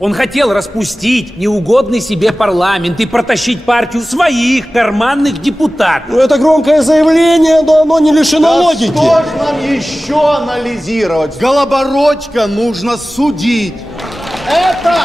Он хотел распустить неугодный себе парламент и протащить партию своих карманных депутатов. Ну, это громкое заявление, но оно не лишено Да логики. что ж нам еще анализировать? Голобородько нужно судить. Это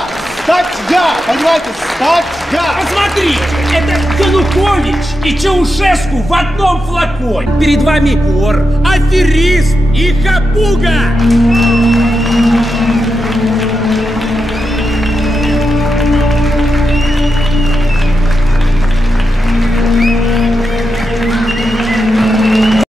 статья, понимаете, статья. Посмотрите, это Янукович и Чаушеску в одном флаконе. Перед вами вор, аферист и хапуга.